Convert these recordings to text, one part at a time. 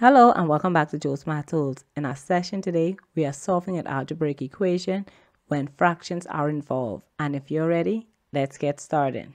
Hello and welcome back to Jewels Math Tools. In our session today, we are solving an algebraic equation when fractions are involved. And if you're ready, let's get started.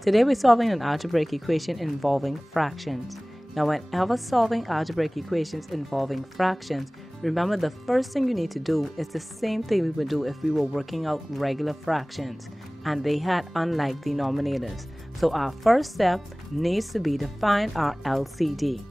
Today we're solving an algebraic equation involving fractions. Now whenever solving algebraic equations involving fractions, remember the first thing you need to do is the same thing we would do if we were working out regular fractions and they had unlike denominators. So our first step needs to be to find our LCD.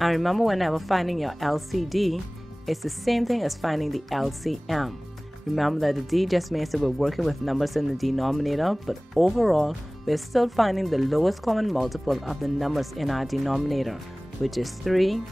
And remember whenever finding your LCD, it's the same thing as finding the LCM. Remember that the D just means that we're working with numbers in the denominator, but overall we're still finding the lowest common multiple of the numbers in our denominator, which is 3,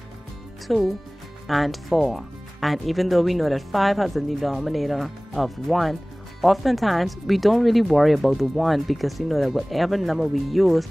2, and 4. And even though we know that 5 has a denominator of 1, oftentimes we don't really worry about the 1 because we know that whatever number we use,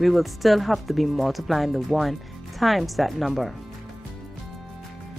we will still have to be multiplying the 1 times that number.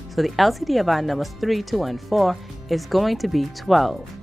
So the LCD of our numbers 3, 2, and 4 is going to be 12.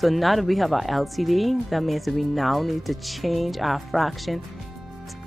So now that we have our LCD, that means that we now need to change our fraction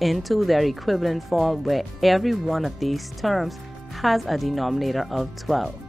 into their equivalent form where every one of these terms has a denominator of 12.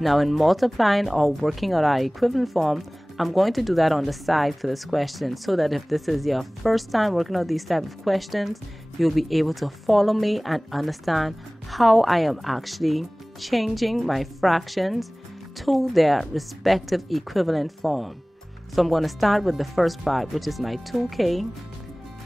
Now in multiplying or working out our equivalent form, I'm going to do that on the side for this question so that if this is your first time working out these type of questions, you'll be able to follow me and understand how I am actually changing my fractions to their respective equivalent form. So I'm going to start with the first part, which is my 2k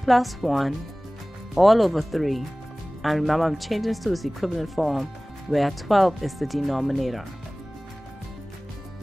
plus 1 all over 3. And remember, I'm changing this to its equivalent form where 12 is the denominator.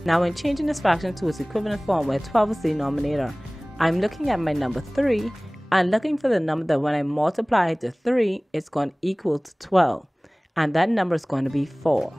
Now, when changing this fraction to its equivalent form where 12 is the denominator, I'm looking at my number 3 and looking for the number that when I multiply it to 3, it's going to equal to 12. And that number is going to be 4.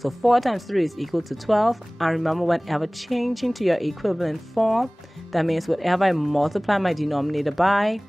So 4 times 3 is equal to 12. And remember, whenever changing to your equivalent form, that means whatever I multiply my denominator by,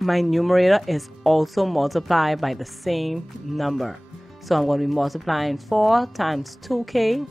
my numerator is also multiplied by the same number. So I'm going to be multiplying 4 times 2k,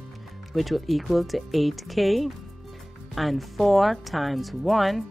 which will equal to 8k, and 4 times 1,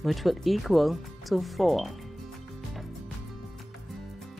which will equal to 4.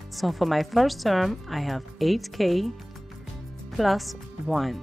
So for my first term, I have 8k plus 1.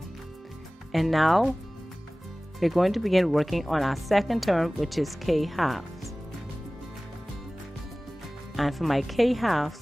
And now we're going to begin working on our second term, which is k halves. And for my k halves,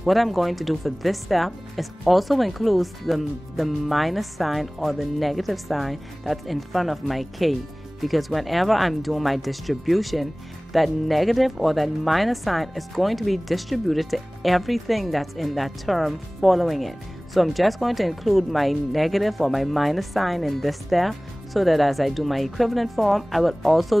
what I'm going to do for this step is also includes the, the minus sign or the negative sign that's in front of my k because whenever I'm doing my distribution, that negative or that minus sign is going to be distributed to everything that's in that term following it. So I'm just going to include my negative or my minus sign in this step so that as I do my equivalent form, I will also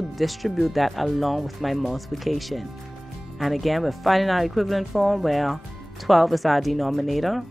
distribute that along with my multiplication. And again, we're finding our equivalent form where 12 is our denominator.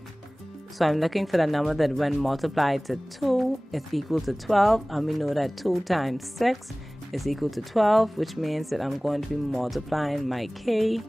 So I'm looking for the number that when multiplied to 2 is equal to 12. And we know that 2 times 6 is equal to 12, which means that I'm going to be multiplying my k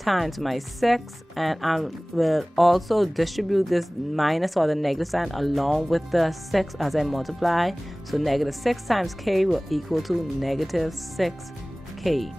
times my 6 and I will also distribute this minus or the negative sign along with the 6 as I multiply. So negative 6 times k will equal to negative 6k.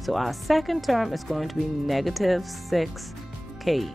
So our second term is going to be negative 6k.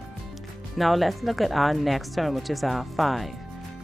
Now let's look at our next term which is our 5.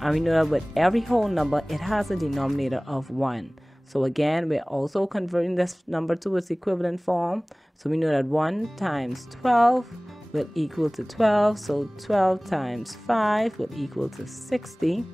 And we know that with every whole number it has a denominator of 1. So again, we're also converting this number to its equivalent form. So we know that 1 times 12 will equal to 12. So 12 times 5 will equal to 60.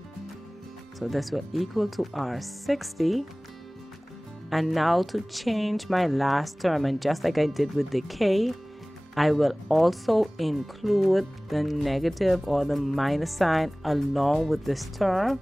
So this will equal to our 60. And now to change my last term, and just like I did with the k, I will also include the negative or the minus sign along with this term.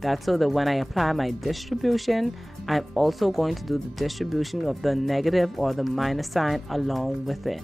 That's so that when I apply my distribution, I'm also going to do the distribution of the negative or the minus sign along with it.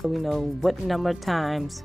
So we know what number times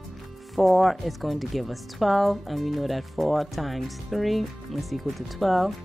4 is going to give us 12 and we know that 4 times 3 is equal to 12.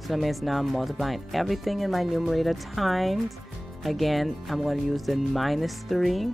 So that means now I'm multiplying everything in my numerator times. Again, I'm going to use the minus 3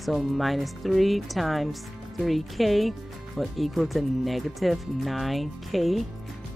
So minus 3 times 3k will equal to negative 9k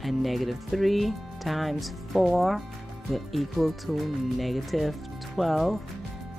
and negative 3 times 4 will equal to negative 12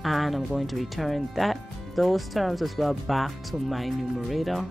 and I'm going to return that those terms as well back to my numerator.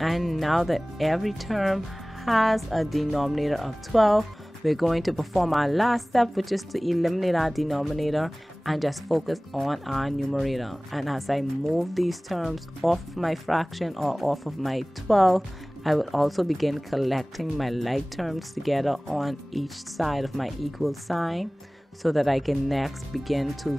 And now that every term has a denominator of 12 we're going to perform our last step which is to eliminate our denominator and just focus on our numerator and as I move these terms off my fraction or off of my 12 I will also begin collecting my like terms together on each side of my equal sign so that I can next begin to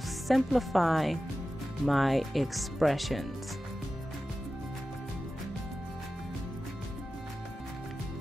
simplify my expressions.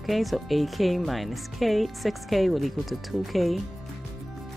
Okay, so ak minus k, 6k will equal to 2k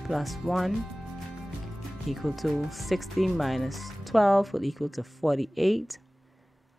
plus 1 equal to 60 minus 12 will equal to 48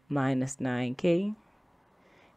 minus 9k.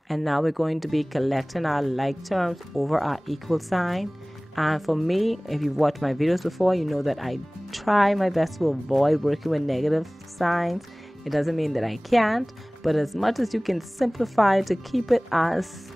And now we're going to be collecting our like terms over our equal sign. And for me, if you've watched my videos before, you know that I try my best to avoid working with negative signs. It doesn't mean that I can't, but as much as you can simplify to keep it as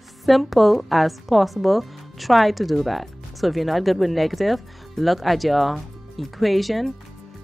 simple as possible, try to do that. So if you're not good with negative, look at your equation,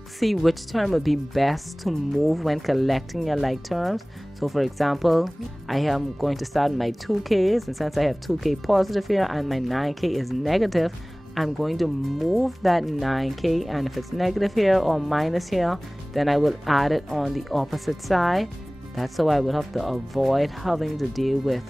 see which term would be best to move when collecting your like terms. So for example, I am going to start my 2k's and since I have 2k positive here and my 9k is negative, I'm going to move that 9k and if it's negative here or minus here, then I will add it on the opposite side. That's so I would have to avoid having to deal with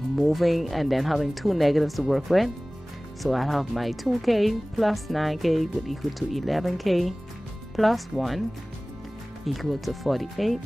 moving and then having two negatives to work with. So I have my 2k plus 9k would equal to 11k plus 1 equal to 48.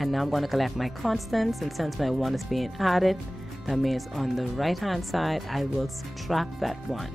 And now I'm going to collect my constants and since my 1 is being added, that means on the right hand side I will subtract that 1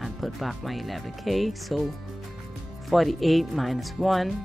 and put back my 11k. So 48 minus 1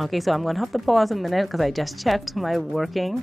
Okay, so I'm going to have to pause a minute because I just checked my working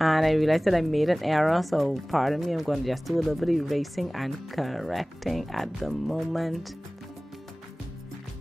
and I realized that I made an error. So pardon me, I'm going to just do a little bit of erasing and correcting at the moment.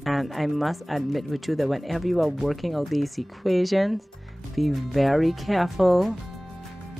And I must admit with you that whenever you are working out these equations, be very careful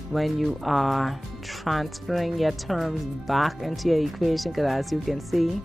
when you are transferring your terms back into your equation because as you can see,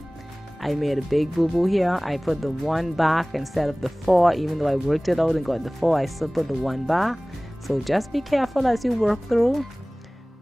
I made a big boo-boo here. I put the one back instead of the four. Even though I worked it out and got the four, I still put the one back. So just be careful as you work through.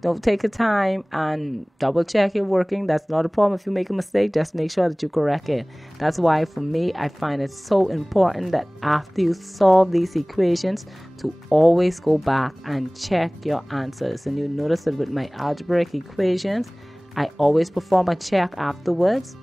Don't take your time and double check it working. That's not a problem. If you make a mistake, just make sure that you correct it. That's why for me, I find it so important that after you solve these equations to always go back and check your answers. And you notice that with my algebraic equations, I always perform a check afterwards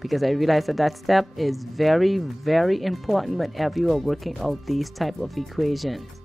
because I realize that that step is very, very important whenever you are working out these type of equations.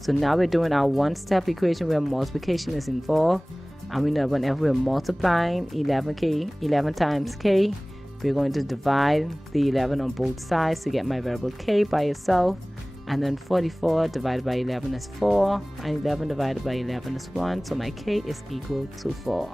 So now we're doing our one-step equation where multiplication is involved. And we know whenever we're multiplying 11k, 11 times k, we're going to divide the 11 on both sides to get my variable k by itself. And then 44 divided by 11 is 4, and 11 divided by 11 is 1. So my k is equal to 4.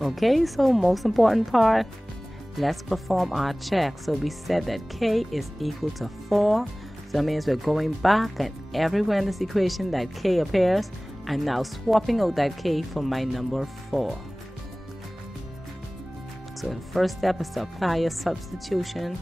Okay, so most important part, let's perform our check. So we said that k is equal to 4. So that means we're going back and everywhere in this equation that k appears, I'm now swapping out that k for my number 4. So the first step is to apply your substitution.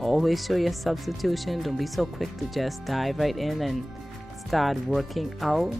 Always show your substitution. Don't be so quick to just dive right in and start working out.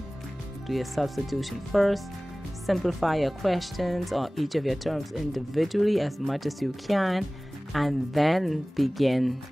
Do your substitution first simplify your questions or each of your terms individually as much as you can and then begin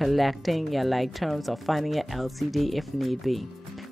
collecting your like terms or finding your LCD if need be.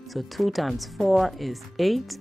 So 2 times 4 is 8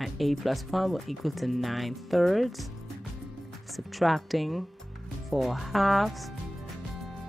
and 8 plus 1 will equal to 9 thirds. Subtracting 4 halves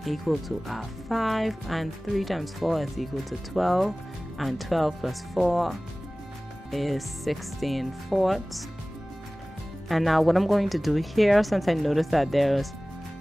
equal to our 5 and 3 times 4 is equal to 12 and 12 plus 4 is 16 fourths and now what I'm going to do here since I noticed that there's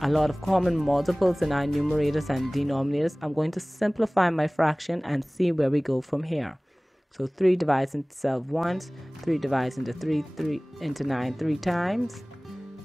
a lot of common multiples in our numerators and denominators I'm going to simplify my fraction and see where we go from here So 3 divides itself once, 3 divides into 3, 3 into 9 three times,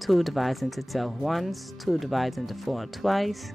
2 divides into itself once, 2 divides into 4 twice.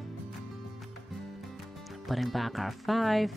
Putting back our 5,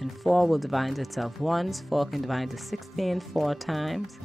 and 4 will divide into itself once, 4 can divide into 16 4 times,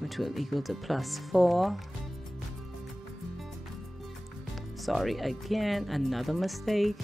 which will equal to plus 4. Sorry again, another mistake.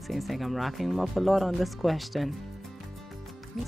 Seems like I'm racking them up a lot on this question.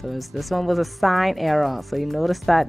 So this one was a sign error. So you notice that.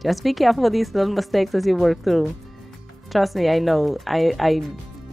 Just be careful with these little mistakes as you work through. Trust me, I know. I, I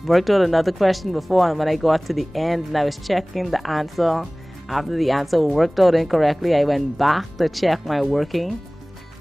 worked out another question before, and when I got to the end and I was checking the answer, after the answer worked out incorrectly, I went back to check my working.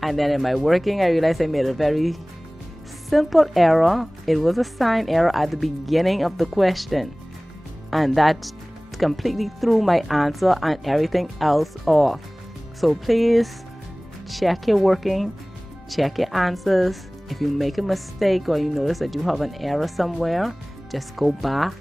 And then in my working, I realized I made a very simple error. It was a sign error at the beginning of the question. And that completely threw my answer and everything else off. So please check your working, check your answers. If you make a mistake or you notice that you have an error somewhere, just go back,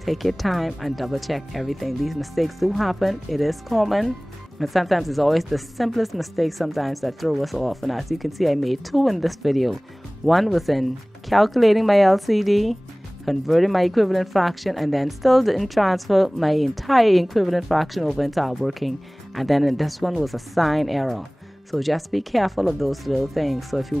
take your time, and double check everything. These mistakes do happen, it is common. And sometimes it's always the simplest mistakes sometimes that throw us off. And as you can see, I made two in this video. One was in calculating my LCD converting my equivalent fraction and then still didn't transfer my entire equivalent fraction over into our working and then in this one was a sign error so just be careful of those little things so if you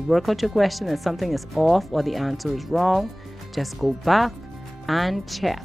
work out your question and something is off or the answer is wrong just go back and check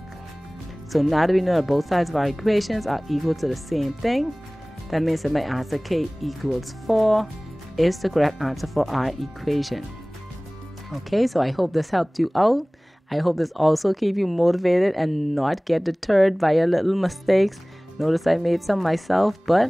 so now that we know that both sides of our equations are equal to the same thing that means that my answer k equals 4 is the correct answer for our equation okay so i hope this helped you out I hope this also keep you motivated and not get deterred by your little mistakes. Notice I made some myself, but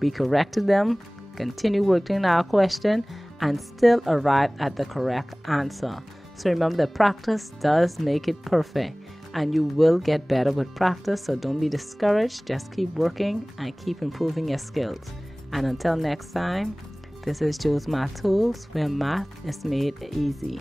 we corrected them, continue working on our question, and still arrive at the correct answer. So remember that practice does make it perfect and you will get better with practice. So don't be discouraged. Just keep working and keep improving your skills. And until next time, this is Jewels Math Tools where math is made easy.